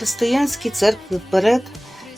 християнській церкві вперед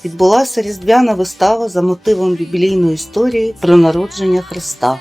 відбулася різдвяна вистава за мотивом біблійної історії про народження Христа.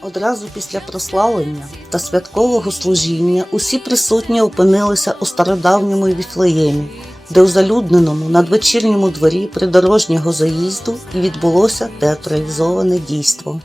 Одразу після прославлення та святкового служіння усі присутні опинилися у стародавньому Віфлеємі, де у залюдненому надвечірньому дворі придорожнього заїзду і відбулося театралізоване дійство.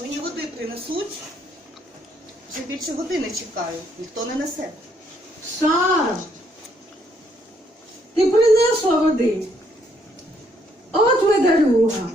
Мені води принесуть. Вже більше години чекаю, ніхто не несе. Саш, ти принесла води? От ледарюга.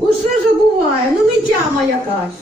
Усе забуває, ну не тяма якась.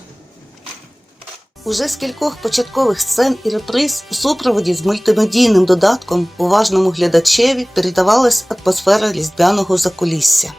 Уже з кількох початкових сцен і реприз у супроводі з мультимедійним додатком уважному глядачеві передавалась атмосфера різдвяного закулісся.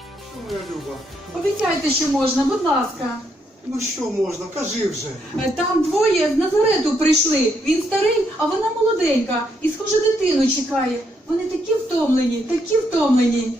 Обіцяйте, що можна, будь ласка. Ну що можна, кажи вже. Е, Там двоє з Назарету прийшли. Він старий, а вона молоденька. І схоже, дитину чекає. Вони такі втомлені, такі втомлені.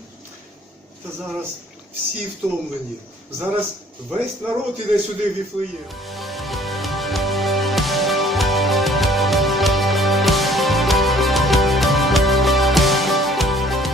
Та зараз всі втомлені. Зараз весь народ іде сюди в Віфлеєм.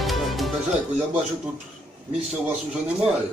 Так, ну, хазяйко, я бачу, тут місця у вас вже немає,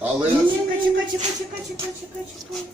але Чекай, чекай, чекай, чекай, чекай, чекай, чекай.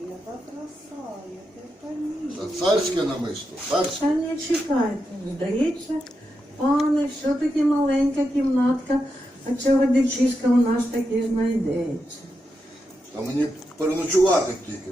Яка краса, каміння. це царське намисто, царське. Та не чекайте, здається, пане, все-таки маленька кімнатка, а цього дівчиська у нас таки знайдеться. А мені переночувати тільки.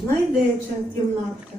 Знайдеться кімнатка.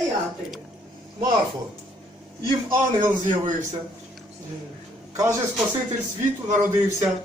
Стояти. Марфо, їм ангел з'явився. Каже, Спаситель світу народився.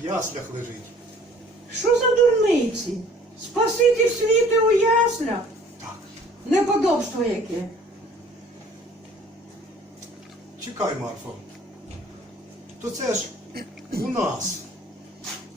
В яслях лежить. Що за дурниці? Спасити світи у яслях? Так, Неподобство яке. чекай, Марфо. То це ж у нас,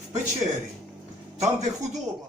в печері, там, де худоба.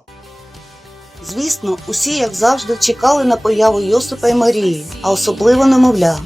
Звісно, усі, як завжди, чекали на появу Йосипа і Марії, а особливо немовля.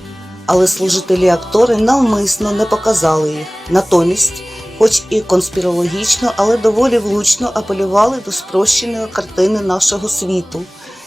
Але служителі актори навмисно не показали їх. Натомість, хоч і конспірологічно, але доволі влучно апелювали до спрощеної картини нашого світу,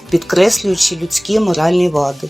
підкреслюючи людські моральні вади.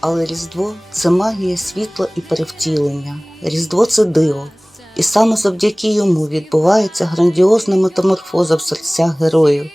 Але Різдво це магія світла і перевтілення. Різдво це диво. І саме завдяки йому відбувається грандіозна метаморфоза в серцях героїв,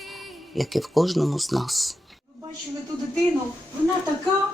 як і в кожному з нас. Ви бачили ту дитину? Вона така.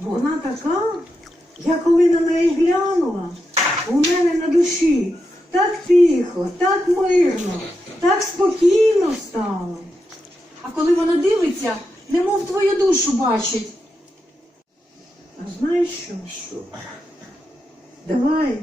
Вона така, я коли на неї глянула, у мене на душі так тихо, так мирно, так спокійно стало. А коли вона дивиться, немов твою душу бачить. А знаєш що? Що? Давай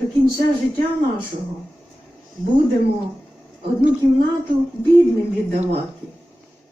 до кінця життя нашого будемо одну кімнату бідним віддавати.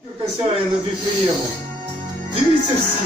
Яка сяє над Дивіться всі.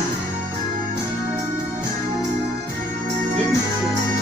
Дивіться.